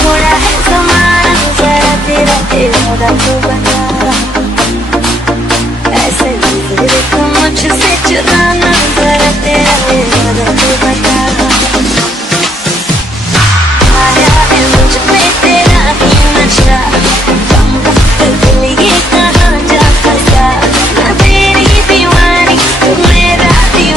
Mura, tomara, tu quer tirar, eu vou dar tua.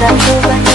在呼唤。